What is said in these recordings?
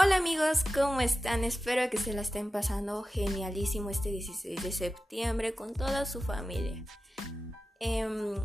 Hola amigos, ¿cómo están? Espero que se la estén pasando genialísimo este 16 de septiembre con toda su familia. Em,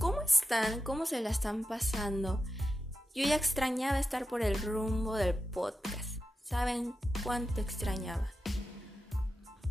¿Cómo están? ¿Cómo se la están pasando? Yo ya extrañaba estar por el rumbo del podcast. ¿Saben cuánto extrañaba?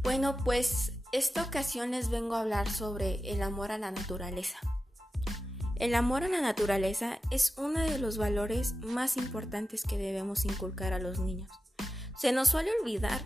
Bueno, pues esta ocasión les vengo a hablar sobre el amor a la naturaleza. El amor a la naturaleza es uno de los valores más importantes que debemos inculcar a los niños. Se nos suele olvidar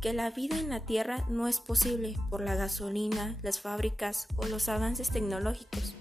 que la vida en la Tierra no es posible por la gasolina, las fábricas o los avances tecnológicos.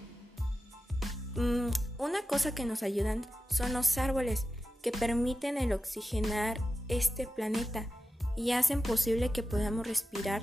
Mm, una cosa que nos ayudan son los árboles que permiten el oxigenar este planeta y hacen posible que podamos respirar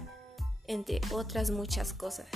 entre otras muchas cosas.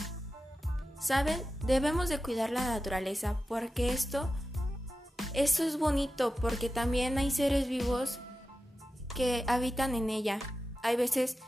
¿Saben? Debemos de cuidar la naturaleza porque esto, esto es bonito porque también hay seres vivos que habitan en ella. Hay veces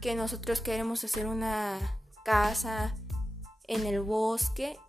que nosotros queremos hacer una casa en el bosque,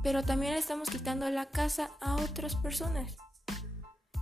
pero también le estamos quitando la casa a otras personas.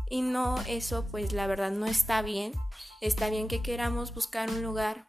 Y no, eso pues la verdad no está bien. Está bien que queramos buscar un lugar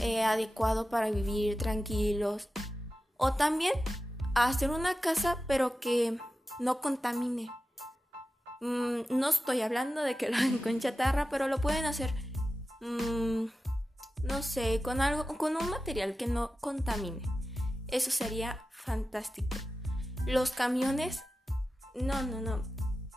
eh, adecuado para vivir tranquilos. O también hacer una casa pero que no contamine. Mm, no estoy hablando de que lo hagan con chatarra, pero lo pueden hacer, mm, no sé, con algo, con un material que no contamine. Eso sería fantástico. Los camiones, no, no, no.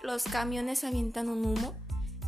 Los camiones avientan un humo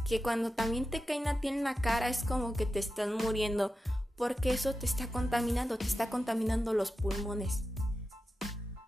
que cuando también te caen a ti en la cara es como que te están muriendo porque eso te está contaminando, te está contaminando los pulmones.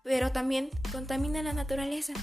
Pero también contamina la naturaleza.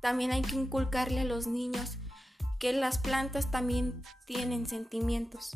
También hay que inculcarle a los niños que las plantas también tienen sentimientos.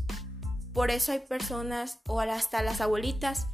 Por eso hay personas, o hasta las abuelitas,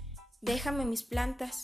déjame mis plantas.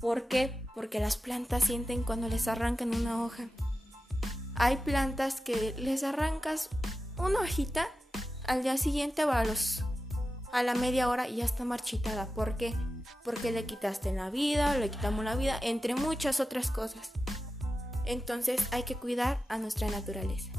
¿Por qué? Porque las plantas sienten cuando les arrancan una hoja. Hay plantas que les arrancas una hojita, al día siguiente va a los a la media hora ya está marchitada. ¿Por qué? Porque le quitaste la vida, le quitamos la vida, entre muchas otras cosas. Entonces hay que cuidar a nuestra naturaleza.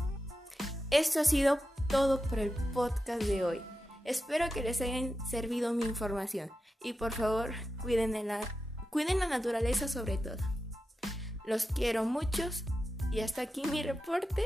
Esto ha sido todo por el podcast de hoy. Espero que les haya servido mi información y por favor cuiden, la, cuiden la naturaleza sobre todo. Los quiero muchos y hasta aquí mi reporte.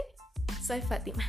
Soy Fátima.